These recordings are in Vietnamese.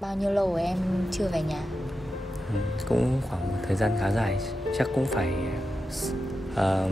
bao nhiêu lâu rồi em chưa về nhà? Ừ, cũng khoảng một thời gian khá dài. Chắc cũng phải uh,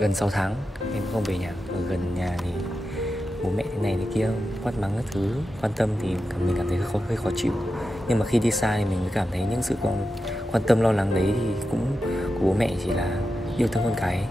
gần 6 tháng em không về nhà. Ở gần nhà thì bố mẹ thế này thế kia quát mắng các thứ quan tâm thì mình cảm thấy khó, hơi khó chịu. Nhưng mà khi đi xa thì mình mới cảm thấy những sự quan, quan tâm lo lắng đấy thì cũng của bố mẹ chỉ là yêu thương con cái.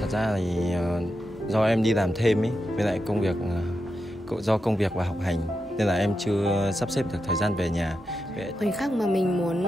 Thật ra thì uh, do em đi làm thêm ấy với lại công việc uh, do công việc và học hành nên là em chưa sắp xếp được thời gian về nhà. Khoảnh khắc mà mình muốn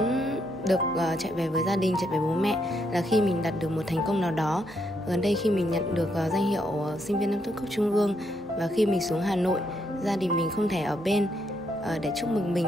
được uh, chạy về với gia đình chạy về bố mẹ là khi mình đạt được một thành công nào đó. Gần đây khi mình nhận được uh, danh hiệu uh, sinh viên năm tốt cấp trung ương và khi mình xuống hà nội gia đình mình không thể ở bên uh, để chúc mừng mình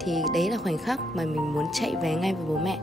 thì đấy là khoảnh khắc mà mình muốn chạy về ngay với bố mẹ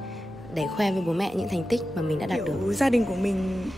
để khoe với bố mẹ những thành tích mà mình đã đạt Kiểu được gia đình của mình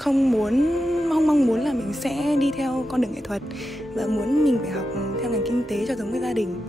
không muốn, không mong muốn là mình sẽ đi theo con đường nghệ thuật và muốn mình phải học theo ngành kinh tế cho giống với gia đình.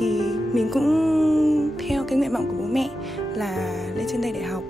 Thì mình cũng theo cái nguyện vọng của bố mẹ là lên trên đây để học.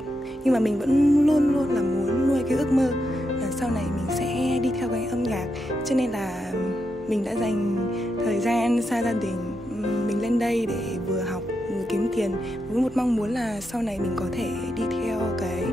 Nhưng mà mình vẫn luôn luôn là muốn nuôi cái ước mơ là sau này mình sẽ đi theo cái âm nhạc. Cho nên là mình đã dành thời gian xa gia đình mình lên đây để vừa học vừa kiếm tiền với một mong muốn là sau này mình có thể đi theo cái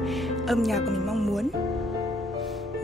âm nhạc của mình mong muốn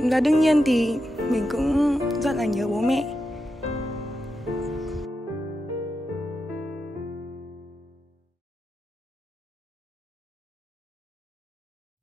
và đương nhiên thì mình cũng rất là nhớ bố mẹ.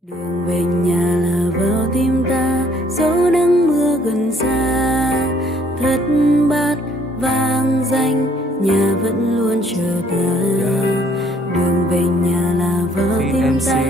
Đường về nhà là vào tim ta dấu nắng mưa gần xa. Thất bát vang danh nhà vẫn luôn chờ ta. Đường về nhà là vào tim ta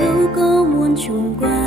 dẫu có muôn trùng qua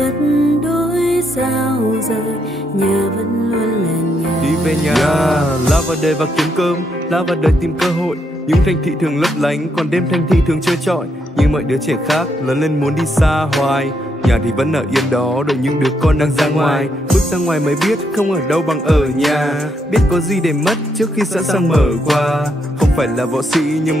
vật đôi sao rời nhà vẫn luôn là nhà. Đi về nhà yeah, lao vào đời và kiếm cơm lao vào đời tìm cơ hội. Những thành thị thường lấp lánh còn đêm thành thị thường chơi trọi. Như mọi đứa trẻ khác lớn lên muốn đi xa hoài nhà thì vẫn ở yên đó đợi những đứa con đang ra ngoài. Bước ra ngoài mới biết không ở đâu bằng ở nhà. Biết có gì để mất trước khi sẵn sàng mở qua không phải là võ sĩ nhưng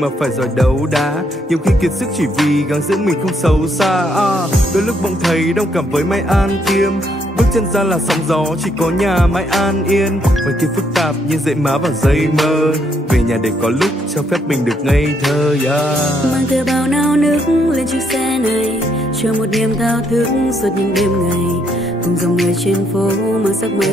mà phải giỏi đấu đá. Nhiều khi kiệt sức chỉ vì gắng giữ mình không xấu xa. À, đôi lúc bỗng thấy đồng cảm với mai an tiêm bước chân ra là sóng gió chỉ có nhà mãi an yên. Ngoài kia phức tạp như dậy má và dây mơ. Về nhà để có lúc cho phép mình được ngây thơ yeah. mang theo bao nao nước lên chiếc xe này cho một niềm thao thức suốt những đêm ngày. Cùng dòng người trên phố mang sắc mây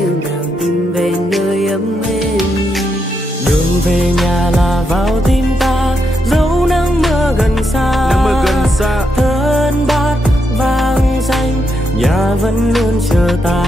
hồng đào tìm về nơi ấm êm. Đường về nhà là vào tim ta dấu nắng mưa gần xa. Nắng mưa gần xa. Thân bát vang danh nhà vẫn luôn chờ ta.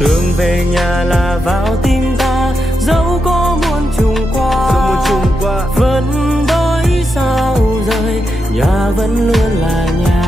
Đường về nhà là vào tim ta dẫu có muôn trùng qua. Dẫu muôn trùng qua. Vẫn đôi sao rời nhà vẫn luôn là nhà.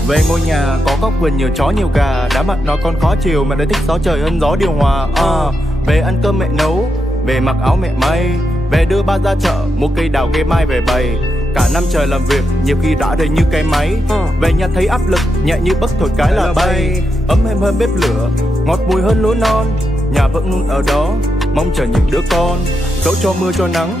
Về ngôi nhà có góc vườn nhiều chó nhiều gà đá mặt nó còn khó chiều mà đã thích gió trời hơn gió điều hòa. Uh. về ăn cơm mẹ nấu về mặc áo mẹ may về đưa ba ra chợ mua cây đào cây mai về bày. Cả năm trời làm việc nhiều khi đã đầy như cái máy. Về nhà thấy áp lực nhẹ như bất thổi cái là bay. Ấm êm hơn bếp lửa ngọt mùi hơn lúa non. Nhà vẫn luôn ở đó mong chờ những đứa con. Dẫu cho mưa cho nắng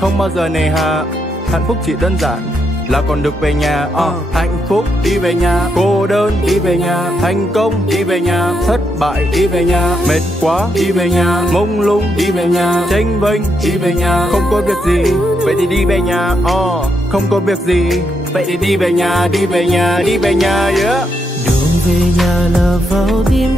không bao giờ nề hà. Hạnh phúc chỉ đơn giản là còn được về nhà uh, hạnh phúc đi về nhà cô đơn đi về nhà thành công đi về nhà thất bại đi về nhà mệt quá đi về nhà mông lung đi về nhà tranh vênh đi về nhà không có việc gì vậy thì đi về nhà uh, không có việc gì vậy thì đi về nhà đi về nhà đi về nhà yeah. đường về nhà là vào tim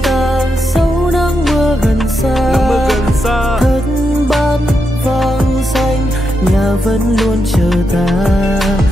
ta sâu nắng mưa gần xa nắng mưa gần xa thất bát vang xanh nhà vẫn luôn chờ ta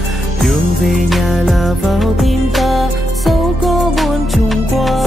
đường về nhà là vào tim ta dẫu có buồn trùng qua.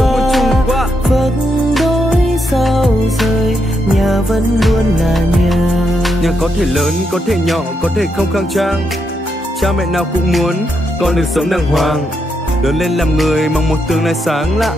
Vẫn đôi sao rời nhà vẫn luôn là nhà. Nhà có thể lớn có thể nhỏ có thể không khang trang. Cha mẹ nào cũng muốn con được sống đàng hoàng. Lớn lên làm người mong một tương lai sáng lạ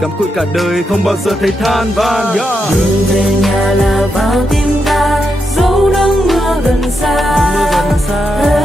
cắm cụi cả đời không bao giờ thấy than van yeah. đường về nhà là vào tim ta dẫu nắng mưa gần xa. Thân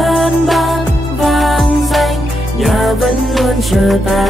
luôn chờ ta.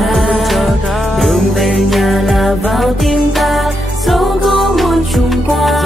Đường về nhà là vào tim ta dẫu có muôn trùng qua.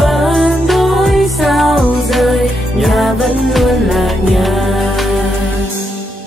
Vẫn đôi sao rời nhà vẫn luôn là nhà.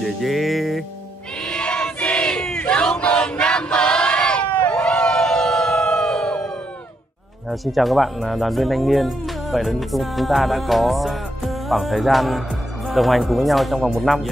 Yeah yeah À, xin chào các bạn đoàn viên thanh niên. Vậy là chúng chúng ta đã có khoảng thời gian đồng hành cùng với nhau trong vòng một năm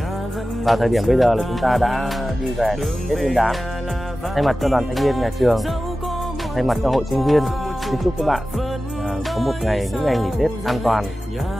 và thời điểm bây giờ là chúng ta đã đi về Tết Nguyên đán. Thay mặt cho đoàn thanh niên nhà trường thay mặt cho hội sinh viên xin chúc các bạn à, có một ngày những ngày nghỉ Tết an toàn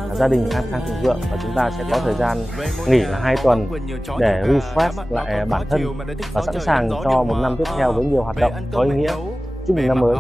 à, gia đình an khang thịnh vượng và chúng ta sẽ có thời gian nghỉ là hai tuần để refresh lại à, bản thân và sẵn sàng cho một năm tiếp theo với nhiều hoạt động có ý nghĩa. Chúc mừng năm mới.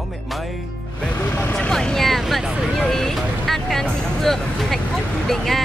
Chúc mọi nhà vạn sự như ý an khang thịnh vượng hạnh phúc bình an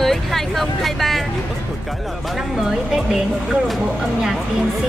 mới 2023 Năm mới Tết đến, câu lạc bộ âm nhạc TNC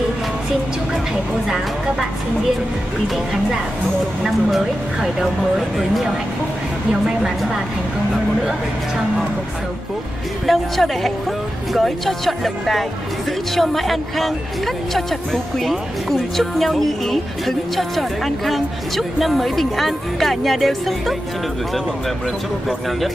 xin chúc các thầy cô giáo, các bạn sinh viên, quý vị khán giả một năm mới, khởi đầu mới với nhiều hạnh phúc, nhiều may mắn và thành công hơn nữa trong cuộc sống. Đông cho đầy hạnh phúc, gói cho chọn độc tài, giữ cho mãi an khang, cắt cho chặt phú quý, cùng chúc nhau như ý, hứng cho tròn an khang, chúc năm mới bình an, cả nhà đều sung túc. Xin được gửi tới mọi người một lần chúc ngọt ngào nhất.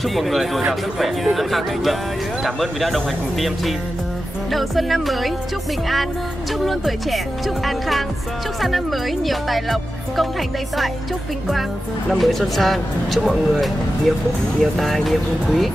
Chúc mọi người dồi dào sức khỏe, an khang thịnh vượng. Cảm ơn vì đã đồng hành cùng TMC. Đầu xuân năm mới, chúc bình an, chúc luôn tuổi trẻ, chúc an khang, chúc sang năm mới nhiều tài lộc, công thành tây toại, chúc vinh quang. Năm mới xuân sang, chúc mọi người nhiều phúc, nhiều tài, nhiều phú quý,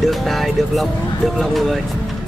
được tài, được lộc, được lòng người.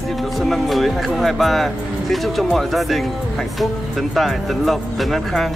Dịp đầu xuân năm mới 2023, xin chúc cho mọi gia đình hạnh phúc, tấn tài, tấn lộc, tấn an khang.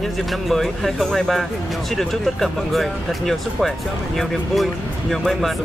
Nhân dịp năm mới 2023, xin được chúc tất cả mọi người thật nhiều sức khỏe, nhiều niềm vui, nhiều may mắn,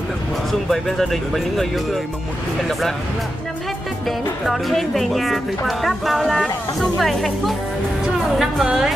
xung vầy bên gia đình và những người yêu thương. Hẹn gặp lại. Đến, đón Hên về nhà, quà cáp bao la, xung vầy hạnh phúc. Chúc mừng năm mới.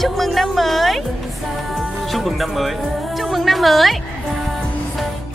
Chúc mừng năm mới. Chúc mừng năm mới. Chúc mừng năm mới.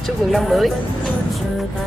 Chúc mừng năm mới.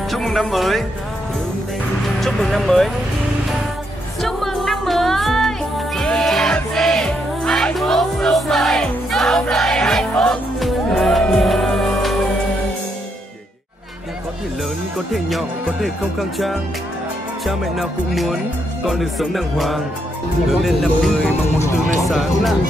Chúc mừng năm mới. Chúc mừng năm mới. Chúc mừng năm mới. Hạnh phúc xung vầy, sống đầy hạnh phúc. Có thể lớn, có thể nhỏ, có thể không khang trang cha mẹ nào cũng muốn con được sống đàng hoàng lớn lên làm người mong một tương lai sáng lạng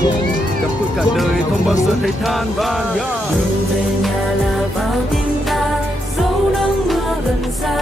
gặp cuộc cả đời, không bao giờ thấy than van yeah. về nhà là vào tim ta dấu nắng mưa gần xa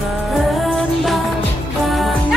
thân ba vàng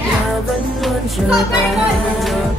là vẫn luôn chờ ta đường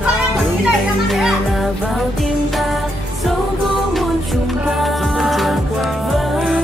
về nhà là vào tim ta dấu có muôn trùng ta vẫn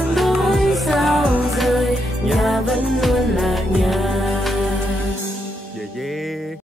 Yeah.